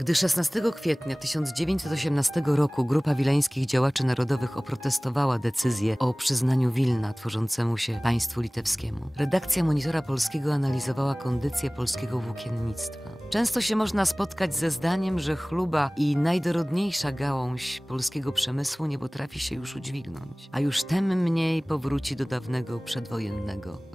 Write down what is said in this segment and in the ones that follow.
Gdy 16 kwietnia 1918 roku grupa wileńskich działaczy narodowych oprotestowała decyzję o przyznaniu Wilna tworzącemu się państwu litewskiemu, redakcja Monitora Polskiego analizowała kondycję polskiego włókiennictwa. Często się można spotkać ze zdaniem, że chluba i najdorodniejsza gałąź polskiego przemysłu nie potrafi się już udźwignąć, a już tem mniej powróci do dawnego przedwojennego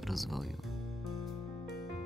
rozwoju.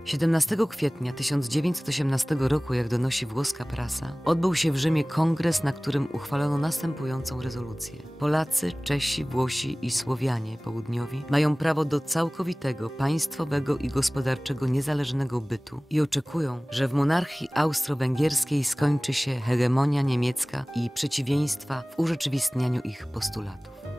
17 kwietnia 1918 roku, jak donosi włoska prasa, odbył się w Rzymie kongres, na którym uchwalono następującą rezolucję. Polacy, Czesi, Włosi i Słowianie południowi mają prawo do całkowitego, państwowego i gospodarczego niezależnego bytu i oczekują, że w monarchii austro-węgierskiej skończy się hegemonia niemiecka i przeciwieństwa w urzeczywistnianiu ich postulatów.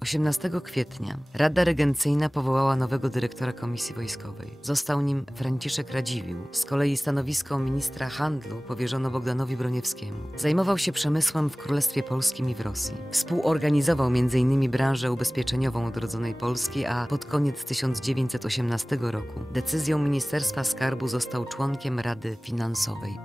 18 kwietnia Rada Regencyjna powołała nowego dyrektora Komisji Wojskowej. Został nim Franciszek Radziwiłł. Z kolei stanowisko ministra handlu powierzono Bogdanowi Broniewskiemu. Zajmował się przemysłem w Królestwie Polskim i w Rosji. Współorganizował m.in. branżę ubezpieczeniową odrodzonej Polski, a pod koniec 1918 roku decyzją Ministerstwa Skarbu został członkiem Rady Finansowej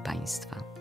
Państwa.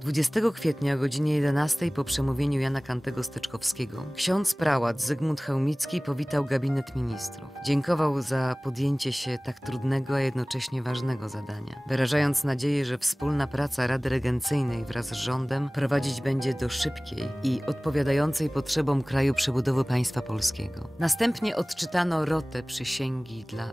20 kwietnia o godzinie 11 po przemówieniu Jana Kantego Steczkowskiego ksiądz prałat Zygmunt Chełmicki powitał gabinet ministrów. Dziękował za podjęcie się tak trudnego, a jednocześnie ważnego zadania, wyrażając nadzieję, że wspólna praca Rady Regencyjnej wraz z rządem prowadzić będzie do szybkiej i odpowiadającej potrzebom kraju przebudowy państwa polskiego. Następnie odczytano rotę przysięgi dla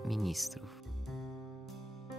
ministrów.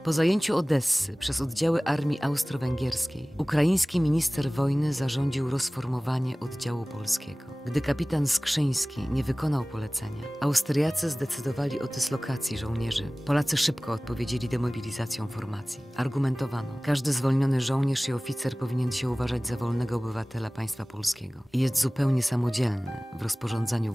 Po zajęciu Odessy przez oddziały armii austro-węgierskiej, ukraiński minister wojny zarządził rozformowanie oddziału polskiego. Gdy kapitan Skrzyński nie wykonał polecenia, Austriacy zdecydowali o dyslokacji żołnierzy. Polacy szybko odpowiedzieli demobilizacją formacji. Argumentowano, każdy zwolniony żołnierz i oficer powinien się uważać za wolnego obywatela państwa polskiego i jest zupełnie samodzielny w rozporządzaniu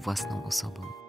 własną osobą.